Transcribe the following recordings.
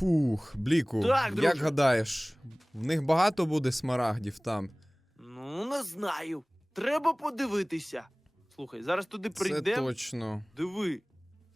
Фух, бліку, Так, як гадаєш, в них багато буде смарагдів там. Ну, не знаю. Треба подивитися. Слухай, зараз туди Це точно. Диви.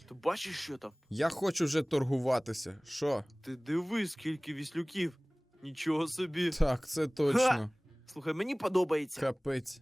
Ти бачиш, що там? Я хочу вже торгуватися. Що? Ти диви, скільки віслюків. Нічого собі. Так, це точно. Слухай, мені подобається. Капець.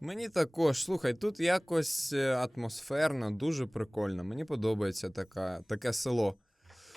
Мені також, слухай, тут якось е, атмосферно, дуже прикольно. Мені подобається така, таке село.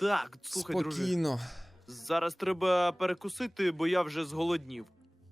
Так, слухай, друже. Спокійно. Зараз треба перекусити, бо я вже зголоднів.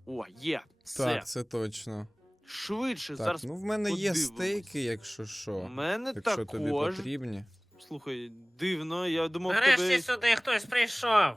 О, є. Все. Так, це точно. Швидше, Так, зараз. ну в мене є подивимось. стейки, якщо У що. мене Якщо тобі також. потрібні. Слухай, дивно, я думав, Нарешті тебе. сюди хтось прийшов.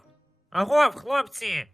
Агов, хлопці!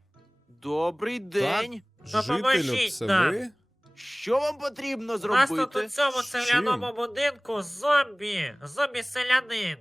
Добрий день. Жителю, Допоможіть це нам. ви? Що вам потрібно У нас тут у цьому З селяному будинку зомбі. Зомбі-селянин.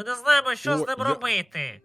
Ми не знаємо, що О, з ним я- робити.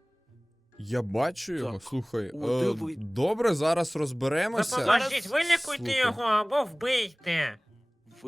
Я бачу його, Так. слухай. О, е, диви. добре, зараз розберемося. Допоможіть, вилікуйте Слухай. його або вбийте.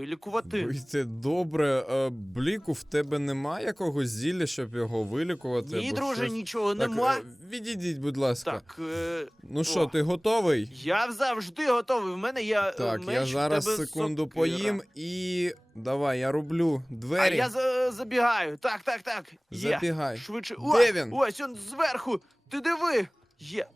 Вилікувати? Вийти добре. Е, бліку, в тебе нема якогось зілля, щоб його вилікувати? Ні, або друже, щось? нічого Так, нема. е, відійдіть, будь ласка. Так, е, Ну що, ти готовий? я завжди готовий. В мене є. е, Так, меч, я в зараз тебе секунду сокира. поїм і. Давай, я роблю А двері. я за- забігаю. Так, так, так. Є. Забігай. Швидше. Де він? Ось він зверху. Ти диви. Є.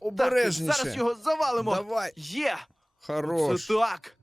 Обережніше. Так, зараз його завалимо. Давай. Є. Хорош. Це так.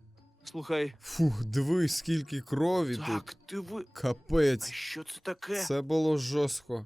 Слухай. Фух, диви, скільки крові тут. Так, диви. А Капець. що це таке? Це було жорстко.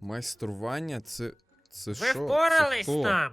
Майстрування, це. Це Ви що? Це впорались хто? там.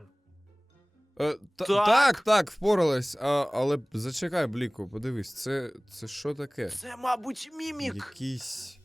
Е, та, Так. так, так, впорались. А, але зачекай, Бліку, подивись, це, це що таке? Це, мабуть, мімік. Якийсь.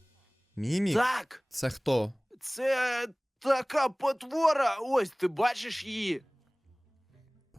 Мімік? Так. Це хто? Це така потвора. Ось, ти бачиш її.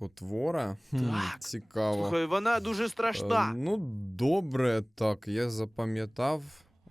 Потвора? Хм, Так. Цікаво. Слухай, вона дуже страшна. Е, ну, добре, так, я запам'ятав.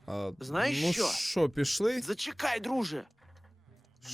А, Знаєш ну, що? що, пішли? Зачекай, друже.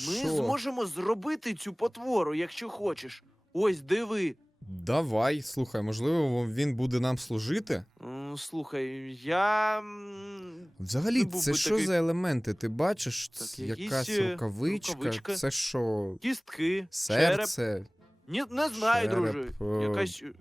Ми Що? зможемо зробити цю потвору, якщо хочеш. Ось диви. Давай, слухай, можливо, він буде нам служити? М, Слухай, я. м, Взагалі, Це був це би що такий- за елементи? Ти бачиш, Так, якісь, якась е, рукавичка? рукавичка. Це що? Кістки, череп. Серце? Ні, не знаю, Череп, друже. е, Якась е,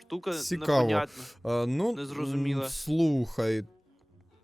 штука цікаво. непонятна. А, ну, м, слухай.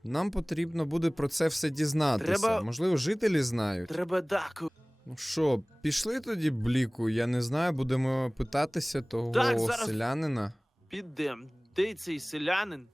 Нам потрібно буде про це все дізнатися. Треба- Можливо, жителі знають. Треба так. Ну що, пішли тоді бліку? Я не знаю, будемо питатися того Так, зараз- селянина. Підем. Де цей селянин?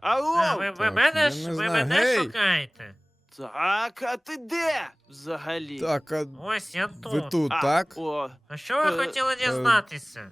Алло! А, ви, ви Так, мене, я ж- ви знаю. мене Гей! шукаєте? Так, а ти де? Взагалі. Так, а Ось я тут. ви тут, А, так? О, А що ви Е, хотіли дізнатися?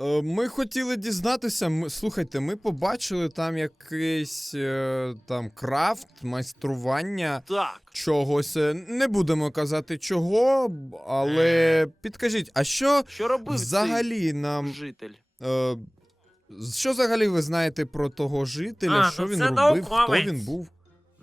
Е, Ми хотіли дізнатися. Ми, слухайте, ми побачили там якийсь е, там крафт, майстрування так. чогось. Е, Не будемо казати чого, б- але підкажіть, а що Що робив взагалі цей нам. житель? Е, що взагалі ви знаєте про того жителя? А, що ну він це робив? Хто науковець. він був?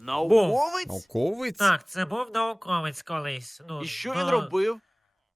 Науковець? Науковець? Так, це був науковець колись. Ну, І що ну, він робив?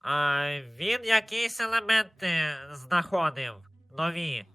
А, він якісь елементи знаходив. Нові.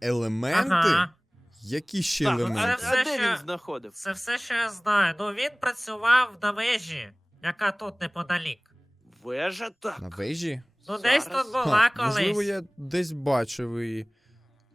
Елементи? Ага. Які ще Так, елементи? а, Це а все, де що- він знаходив? Це все, що я знаю. Ну він працював на вежі, яка тут неподалік. Вежа так. На вежі? Ну, десь Зараз. тут була Ха, колись. можливо, я десь бачив її.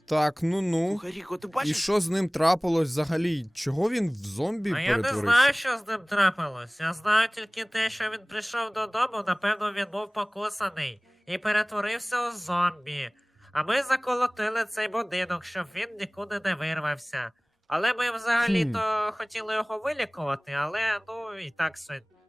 Так, ну ну. Слухай, ти І бачиш? що з ним трапилось взагалі? Чого він в зомбі А я не перетворився? знаю, що з ним трапилось. Я знаю тільки те, що він прийшов додому, напевно, він був покусаний і перетворився у зомбі. А ми заколотили цей будинок, щоб він нікуди не вирвався. Але ми взагалі-то хотіли його вилікувати, але ну і так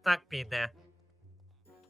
так піде.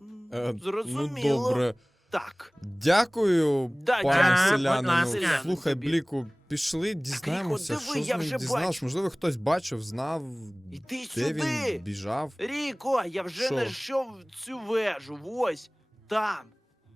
М, Е, Зрозуміло. Ну добре. Так. Дякую, Да, пане дякую, селянину. ласка. Слухай, Тобі. Бліку, пішли, дізнаємося, диви, що з я ним вже дізналось. бачу. Можливо, хтось бачив, знав, Іди де сюди. він біжав. Ріко, я вже Що? знайшов цю вежу. Ось. Там.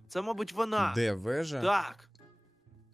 Це, мабуть, вона. Де вежа? Так.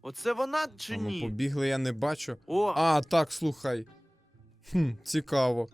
Оце вона чи А, ну, ні? побігли, я не бачу. О, А, так, слухай. Хм, цікаво.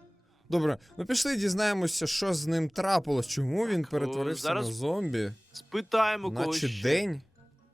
Добре, ну пішли дізнаємося, що з ним трапилось, чому він перетворився зараз на зомбі. спитаємо когось. Наче день.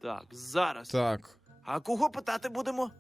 Так, зараз. Так. А кого питати будемо?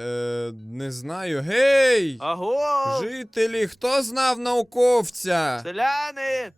Е, не знаю. Гей! Аго! Жителі, хто знав науковця? Селяни!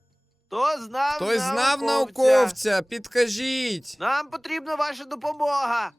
Хто знав Хтось знав науковця, підкажіть. Нам потрібна ваша допомога.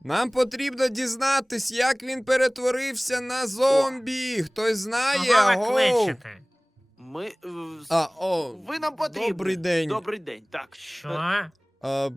Нам потрібно дізнатись, як він перетворився на зомбі. Хтось знає, Кого ви аго. кличете? Ми. е, А, о, ви нам потрібні. добрий день. Добрий день, так. Що? А,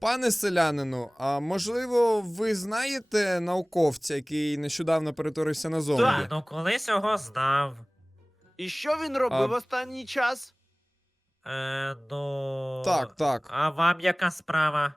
пане селянину, а можливо, ви знаєте науковця, який нещодавно перетворився на зомбі? Так. Ну колись його знав. І що він робив А- останній час? Е, ну. Так, так. А вам яка справа?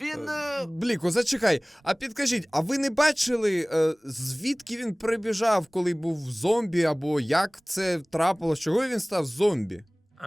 Він. е, Бліку, зачекай. А підкажіть, а ви не бачили, е, звідки він прибіжав, коли був зомбі, або як це трапилось? Чого він став зомбі? А,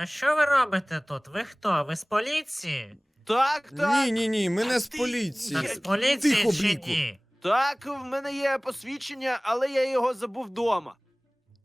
а що ви робите тут? Ви хто? Ви з поліції? Так, так. Ні, ні, ні, ми не з ти- поліції. Так з поліції Тихо, чи Бліку. ні? Так, в мене є посвідчення, але я його забув вдома.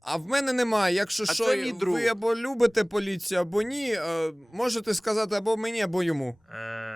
А в мене немає. Якщо А що, це мій друг. ви або любите поліцію, або ні, е, можете сказати або мені, або йому. Е,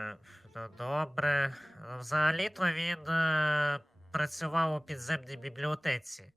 ну добре. Взагалі-то він е, працював у підземній бібліотеці.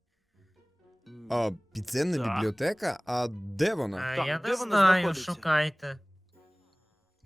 А, підземна Так. бібліотека? А де вона? А, Так, я де не вона знаю, знаходиться? шукайте.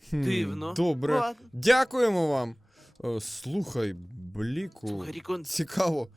Хм, Дивно. Добре. Ладно. Дякуємо вам. Е, слухай, Бліку. Слухай, Рікон, Цікаво.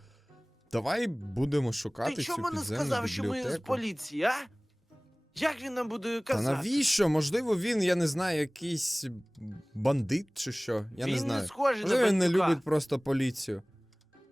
Давай будемо шукати ти цю чому не підземну сказав, що ми з бібліотеку. поліції, а? Як він нам буде Та казати? навіщо? Можливо, він, я не знаю, якийсь бандит чи що. Я він не знаю. схожий на Можливо, він не бандюка. любить просто поліцію.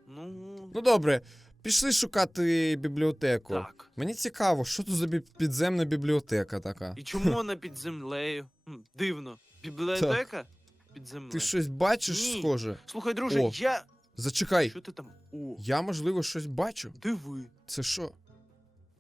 Ну, Ну добре, пішли шукати бібліотеку. так. Мені цікаво, що тут за бі- підземна бібліотека така. І чому вона під землею? М, Дивно. Бібліотека? Під землею. Ти щось бачиш Ні. схоже? Слухай, друже, О. я. Зачекай, Що ти там? О, я можливо щось бачу. диви. Це що?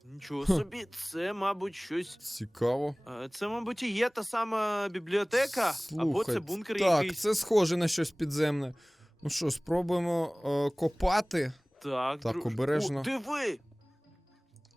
Нічого собі, це, мабуть, щось. Цікаво. е, Це, мабуть, і є та сама бібліотека, або це бункер так, якийсь. це схоже на щось підземне. Ну що, спробуємо е, копати. Так, Так, друже. обережно. О, диви!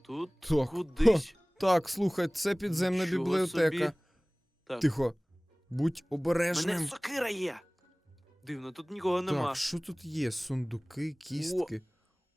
Тут Так, кудись. Так, слухай, це підземна Нічого бібліотека. собі. Так. Тихо. Будь У обережним. мене сокира є. Дивно, тут нікого нема. Так, що тут є? Сундуки, кістки.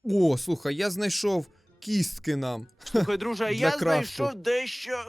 О, слухай, я знайшов кістки нам. Слухай, друже, а Для я крафту. знайшов дещо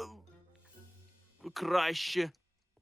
краще,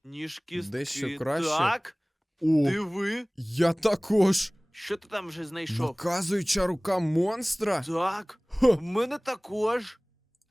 ніж кістки. Дещо краще? Так, О, диви. я також. Що ти там вже знайшов? Наказуюча рука монстра. Так, Ха, в мене також.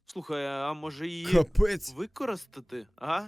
Слухай, а може її капець. використати, а?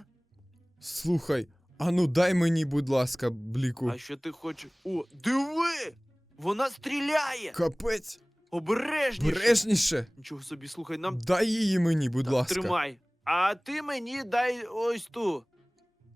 Слухай, а ну дай мені, будь ласка, бліку. А що ти хочеш? О, диви! Вона стріляє! Капець. Обережніше! Бережніше. Нічого собі, слухай, нам Дай її мені, будь Так, ласка. тримай. А ти мені дай ось ту.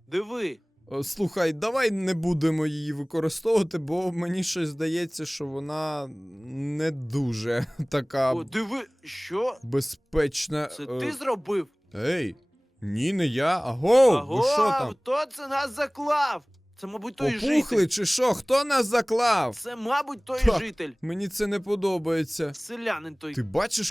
Диви. О, Слухай, давай не будемо її використовувати, бо мені щось здається, що вона не дуже така О, диви, що? безпечна. Це Е, ти зробив? Ей, ні, не я. Аго, Аго, ви що там? хто це нас заклав? Це, мабуть, той житель. чи що? Хто нас заклав? Це, мабуть, той Так. житель. Мені це не подобається. Селянин той Ти бачиш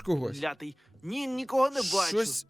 когось? клятий. Ні, нікого не бачу. Щось.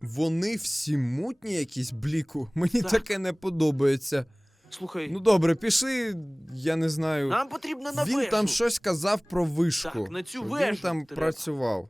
Вони всі мутні якісь бліку. Мені Так. таке не подобається. Слухай, Ну добре, пішли, я не знаю. нам потрібно на Він вежу. там щось казав про вишку. Так, на цю що Він вежу там треба. працював.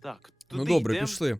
Так, ну добре, йдем. пішли.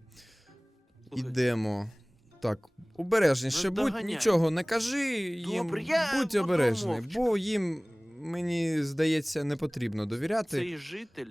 Слухай, Ідемо. Так, обережніше, будь Наздоганяй. нічого не кажи їм. Добре, я будь буду обережний, мовчки. бо їм, мені здається, не потрібно довіряти. Цей житель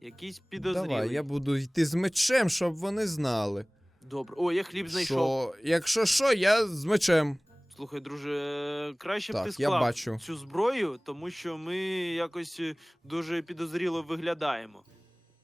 якийсь підозрілий. Давай, я буду йти з мечем, щоб вони знали. Добре. О, я хліб знайшов. Що, якщо що, я з мечем. Слухай, друже, краще б Так, ти я склав бачу. цю зброю, тому що ми якось е, дуже підозріло виглядаємо.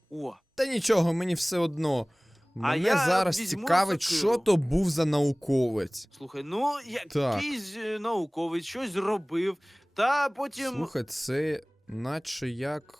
О, Та нічого, мені все одно. Мене я зараз візьму цікавить, сокиру. що то був за науковець. слухай, ну якийсь е, науковець щось зробив, та потім. Слухай, це наче як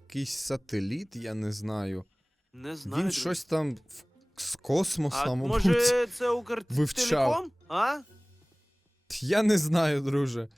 якийсь сателіт, я не знаю. Не знаю. Він щось там в- з космоса, А мабуть. може це вивчав. Укртелеком? А? Я не знаю, друже.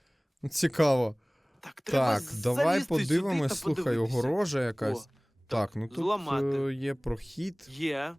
Ну, Цікаво. Так, треба так, давай подивимось. Слухай, огорожа якась. О, так, ну тут зламати. е, є прохід. Є.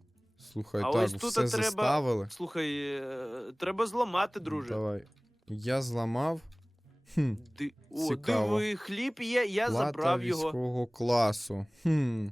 Слухай, А так, ось тут все треба- заставили. Слухай, е, треба зламати, друже. Давай. Я зламав. Хм, Ди... О, Цікаво. диви, хліб є, я плата забрав його. військового класу. Хм.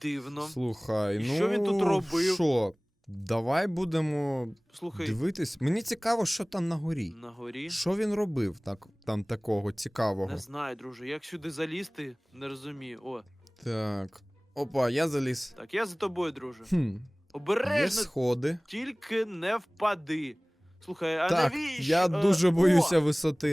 Дивно. Слухай, ну Що він тут робив? Що? Давай будемо Слухай, дивитись. Мені цікаво, що там на горі. на горі. Що він робив так, там такого цікавого? Не знаю, друже, як сюди залізти, не розумію. О, Так. Опа, я заліз. так, я за тобою, друже. Хм, є Обережно, сходи. тільки не впади. Слухай, а так, навіщо? я е, дуже боюся о, висоти,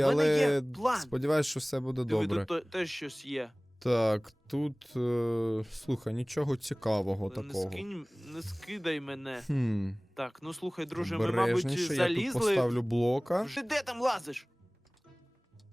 але план. сподіваюся, що все буде Диви, добре. тут те- теж щось є. Так, тут. Е, слухай, нічого цікавого Не такого. скинь, не скидай мене. Хм. Так, ну слухай, друже, ми, мабуть, обережніше, я тут залізли. поставлю блока. Вже де там лазиш?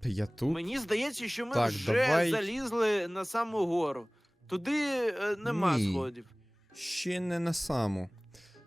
Я тут. Мені здається, що ми Так, вже давай. залізли на саму гору. Туди е, нема Ні. сходів. Ще не на саму.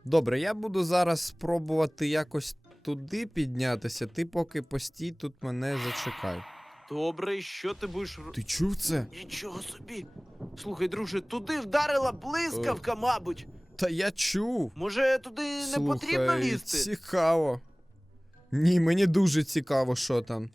Добре, я буду зараз спробувати якось туди піднятися. Ти поки постій тут мене зачекай. Добре, що ти будеш ро- Ти чув це? Нічого собі. Слухай, друже, туди вдарила блискавка, мабуть. Та я чув. Може, туди не потрібно Слухай, лізти? Цікаво. Ні, мені дуже цікаво, що там.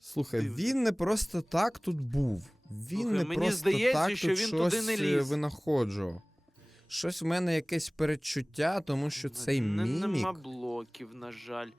Слухай, Дивно. він не просто так тут був. Він Слухай, не мені просто здається, так що тут він туди щось не е, ліз. винаходжував. Щось в мене якесь передчуття, тому що цей Не- мімік. Нема блоків, на жаль.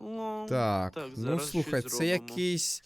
О, Так, Так, ну зараз слухай, щось це зробимо. якийсь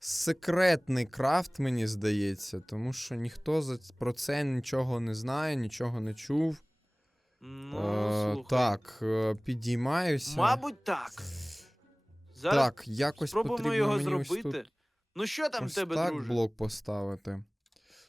секретний крафт, мені здається, тому що ніхто за про це нічого не знає, нічого не чув. Ну, е, слухай. так, е, підіймаюся. Мабуть, так. Зараз так, якось спробуємо потрібно його мені ось зробити. Ну що там в ось тебе, так друже? блок поставити.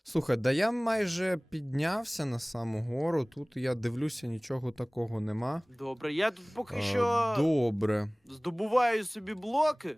Слухай, да я майже піднявся на саму гору, тут я дивлюся, нічого такого нема. Добре, я тут поки Е, що Добре. здобуваю собі блоки,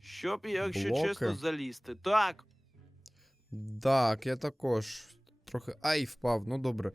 щоб, якщо Блоки? чесно, залізти. Так, Так, я також трохи. Ай, впав, ну добре.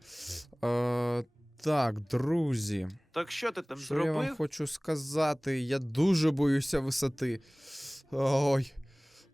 Е, так, друзі. так що ти там Що я вам хочу сказати? Я дуже боюся висоти. Ой.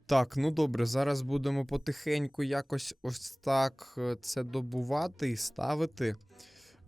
Так, ну добре, зараз будемо потихеньку якось ось так е, це добувати і ставити.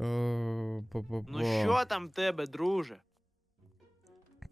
Е. Ну що там тебе, друже?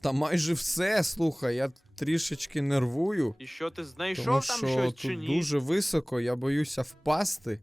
Та майже все, слухай, я трішечки нервую. І що ти знайшов Тому там що щось тут чи ні? дуже високо, я боюся впасти.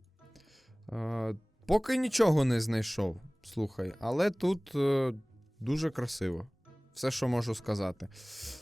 Е, поки нічого не знайшов, слухай, але тут е, дуже красиво. Все, що можу сказати.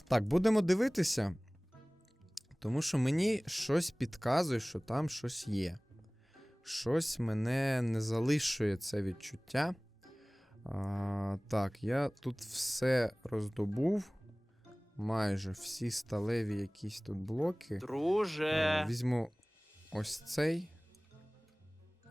Так, будемо дивитися. Тому що мені щось підказує, що там щось є. Щось мене не залишує це відчуття. А, так, я тут все роздобув. Майже всі сталеві якісь тут блоки. Е, Друже. Візьму ось цей.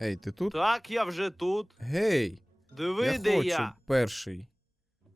Ей, ти тут? Так, я вже тут. Гей! Диви, я де хочу я. перший.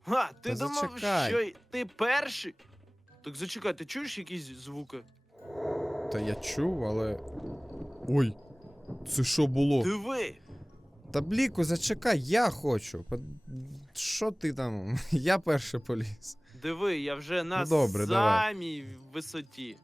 Ха, ти Та думав, зачекай. що ти перший? Так зачекай, ти чуєш якісь звуки? Та я чув, але. Ой! Це що було? Диви! Та бліку, зачекай, я хочу. Що ти там? Я перший поліз. Диви, я вже на Ну, добре, давай. висоті.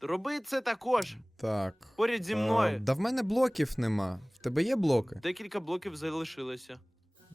Роби це також. Так. Поряд зі Е, мною. да в мене блоків нема. В тебе є блоки? Декілька блоків залишилося.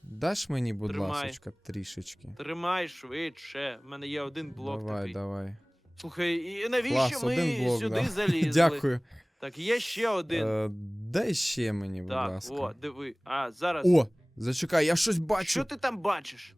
Даш мені, будь ласочка, трішечки. Тримай швидше. В мене є один блок давай, такий. давай. Слухай, і навіщо Клас, ми блок, сюди да. залізли? Дякую. Так, є ще один. Е, дай ще мені, будь так, ласка. о, диви. А, зараз. О, зачекай, я щось бачу. Що ти там бачиш?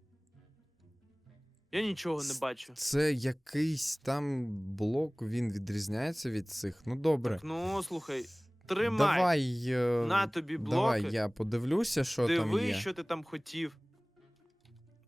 Я нічого не С- бачу. Це якийсь там блок, він відрізняється від цих. Ну добре. Так, ну слухай, тримай. Давай. е, На тобі блоки. Давай, я подивлюся, що там Диви, є. що ти там хотів.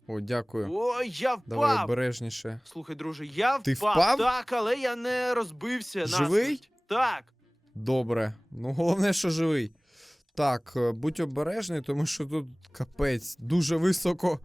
О, дякую. Ой, я Давай впав. обережніше. Слухай, друже, я Ти впав. впав? Так, але я не розбився. Живий? насмерть. Так. Добре. Ну, головне, що живий. Так, е, будь обережний, тому що тут капець дуже високо.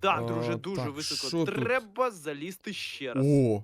Так, А, друже, дуже так, високо. що тут? Треба залізти ще раз. О,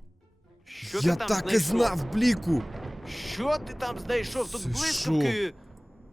Що я ти там так і знайшов? знав, бліку! Що ти там знайшов? Тут блискавки.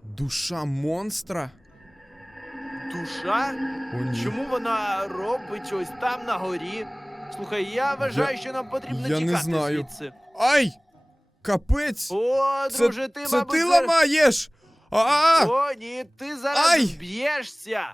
Душа монстра? Душа? О, ні. Чому вона робить ось там на горі? Слухай, я вважаю, що нам потрібно я не тікати знаю. звідси. Ай! Капець! О, Це- друже, ти, Це мабуть, ти зараз... ламаєш! А! О, ні, ти зараз Ай! б'єшся.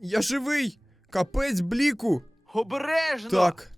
Я живий! Капець, бліку! Обережно. Так.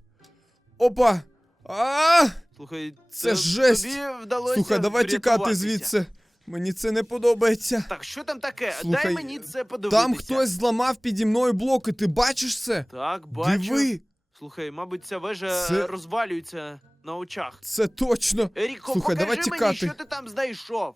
Опа! А! Слухай, Це це жесть. Тобі вдалося Слухай, давай тікати врятуватися. звідси. Мені це не подобається. Так, що там таке? Слухай, Дай мені це подивитися. Там хтось зламав піді мною блоки, ти бачиш це? Так, бачу. Диви, Слухай, мабуть, ця вежа Це- розвалюється на очах. це точно. Еріко, Слухай, покажи давай мені, що ти там знайшов.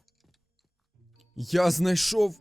Я знайшов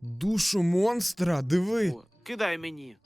душу монстра, диви. О, кидай мені.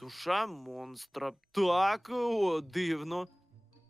Душа монстра. Так, о, дивно.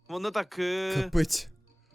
Воно так е, Капець.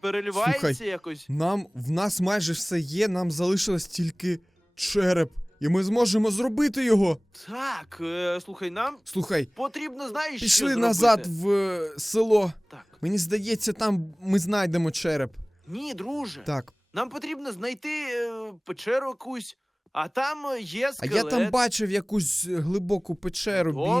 Переливається Слухай, якось. Нам в нас майже все є, нам залишилось тільки череп. І ми зможемо зробити його. Так, е, слухай, нам Слухай, потрібно, знаєш, що пішли зробити? назад в е, село. Так. Мені здається, там ми знайдемо череп. Ні, друже. Так. Нам потрібно знайти е, печеру якусь, а там е, є А скелет. я там бачив якусь глибоку печеру Добре.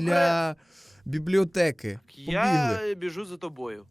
біля бібліотеки. Я е, біжу за тобою.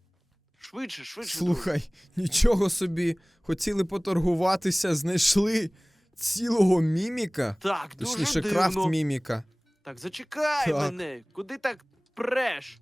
Швидше, швидше. Слухай, нічого собі. Хотіли поторгуватися, знайшли цілого міміка. Так, дуже Точніше, дивно. крафт міміка. Так, зачекай Так. мене. Куди так преш?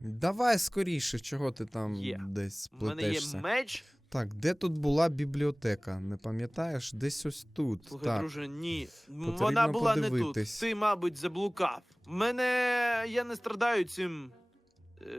Давай скоріше, чого ти там Є. десь У мене є плетешся. меч. Так, де тут була бібліотека? Не пам'ятаєш? Десь ось тут. Слухай, так. друже, ні. М, Потрібно Вона була не подивитись. тут. Ти, мабуть, заблукав. Мене. я не страдаю цим.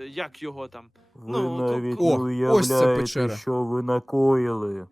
Е, Як його там? Ви Ну, ко- навіть О, не ось ця уявляєте, печера. що ви накоїли.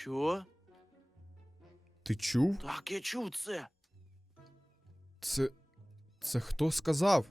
Що? Ти чув? Так, я чув це. Це. Це хто сказав?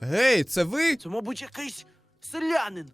Гей, це ви? Це, мабуть, якийсь селянин.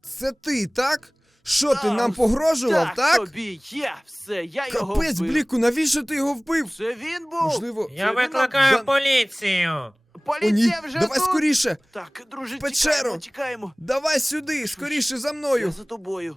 Це ти, так? Що ти Так, нам погрожував, так? тобі є все, я його Капець, вбив. Бліку, навіщо ти його вбив? Це він був. Можливо. Я викликаю поліцію. Поліція вже давай тут. скоріше! Так, друже, печеру. тікаємо, тікаємо. Давай сюди, скоріше за Я за тобою.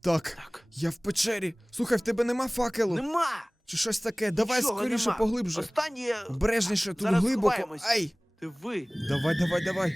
Так, Так. я в печері. Слухай, в тебе нема факелу. Нема. Чи щось таке? Давай Нічого скоріше нема. поглибше. Останнє. Обережніше, тут зараз глибоко. сховаємось. Ай! Ти ви. Давай, давай, давай.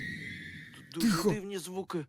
Тут дуже Тихо. дивні звуки.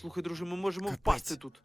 Слухай, друже, ми можемо Капець. впасти тут.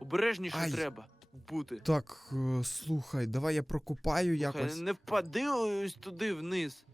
Обережніше Ай. треба бути. Так, е, слухай, давай я прокопаю Слухай, якось. не впади ось туди вниз.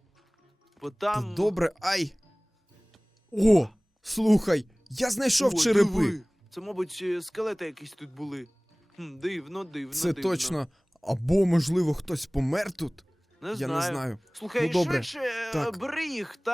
Бо там. добре, ай. О, слухай, я знайшов О, черепи. диви. Це, мабуть, е, скелети якісь тут були. Хм, дивно, дивно. Це дивно. точно. Або, можливо, хтось помер тут. Не Я знаю. не знаю. Слухай, Ну, добре. швидше е, Так. бери їх та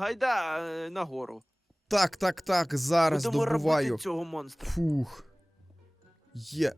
гайда е, нагору. Так, так, так, зараз Будемо добуваю. робити цього монстра. Фух. Є.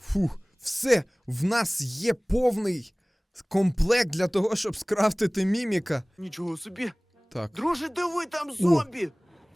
Фух. Все, в нас є повний комплект для того, щоб скрафтити міміка. Нічого собі. Так. Друже, диви, там зомбі!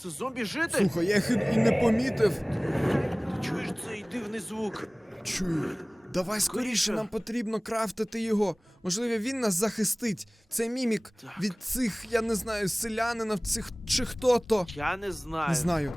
Це зомбі жити? Слухай, я їх і не помітив. Ти чуєш цей дивний звук? Чую. Давай скоріше, Скоріше. нам потрібно крафтити його. Можливо, він нас захистить. Це мімік Так. від цих, я не знаю, селянинів цих чи хто то. Я не знаю. Не знаю.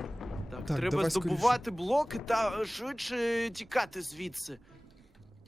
Так, Так, треба давай здобувати блоки та е, швидше тікати звідси.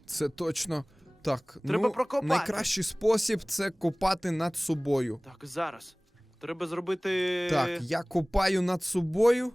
Це точно. Так, Треба ну, прокопати. найкращий спосіб це копати над собою. Так, зараз. Треба зробити. Так, я копаю над собою.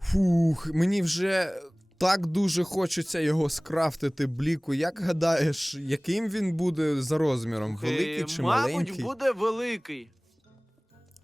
Фух, мені вже так дуже хочеться його скрафтити, бліку. Як гадаєш, яким він буде за розміром? Слухай, Великий чи мабуть, маленький? буде великий.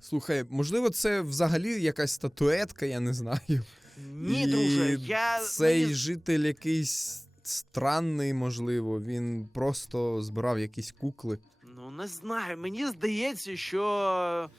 Слухай, можливо, це взагалі якась статуетка, я не знаю. Ні, І друже, я. Цей мені- житель якийсь странний, можливо. Він просто збирав якісь кукли. Ну, не знаю. Мені здається, що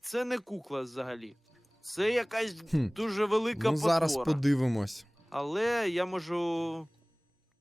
це не кукла взагалі. Це якась Хм. дуже велика ну, зараз потвора. подивимось. Але я можу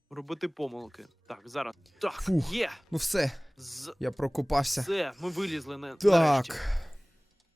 робити помилки. Так, зараз. Так, Фух. є. Ну все, З... я прокопався. Все, ми вилізли на нарешті.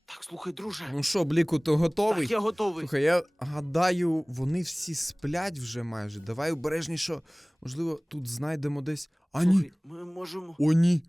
Так. Слухай, друже. Ну що, Бліку, ти готовий? Так, я готовий. Слухай, я гадаю, вони всі сплять вже майже. Давай обережніше. Можливо, тут знайдемо десь. А ні. Слухай, ми можемо. О, ні.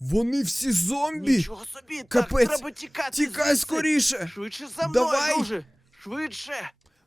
Вони всі зомбі! Нічого собі, Капець. так, треба тікати. Тікай звідси. скоріше! Швидше за мною, Давай. друже. Швидше.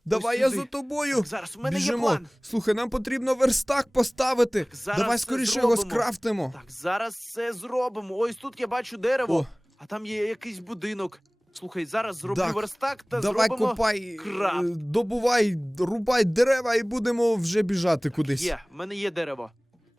Давай Ось я сюди. за тобою. Так, зараз у мене Біжимо. є план. Слухай, нам потрібно верстак поставити. зараз Давай це скоріше його зробимо. скрафтимо. Так, зараз все зробимо. Ось тут я бачу дерево, О, а там є якийсь будинок. Слухай, зараз зроблю Так, верстак та давай зробимо. копай, е, добувай, рубай дерева і будемо вже біжати кудись. Є, в мене є дерево.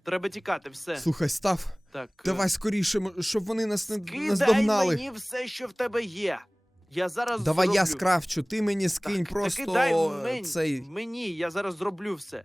Треба тікати, все. Слухай, став, Так. е, давай скоріше, щоб вони нас не Кидай наздогнали. мені все, що в тебе є. Я зараз Давай я скрафчу, ти мені скинь Так, просто кидай е, мені, цей. мені, я зараз зроблю все.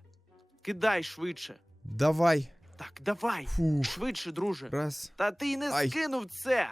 Кидай швидше. Давай. Так, давай. Фу. Швидше, друже. Раз. Та ти не Ай. скинув це.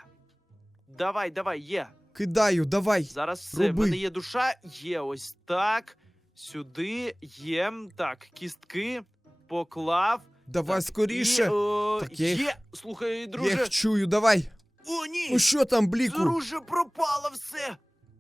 Давай, давай, є. Кидаю, давай. Зараз все. В Роби. мене є душа, є ось так. Сюди є. Так, кістки. Поклав. Давай Так, скоріше. І, о, Так я їх- Є. Слухай, Я друже. їх чую, давай. О, ні! Ну що там, бліку? Друже, пропало все.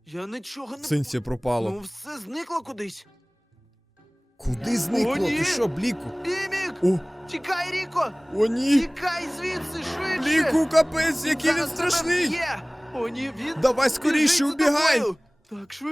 Я нічого не пропало. Ну, все зникло кудись. Куди зникло? ні. Ти що, бліку? Бімік! О, Тікай, Ріко! о ні! Тікай звідси, швидше! Бліку, капець, який він Зараз тебе страшний! вб'є! О, ні, він Давай скоріше, убігай! Так, швидше.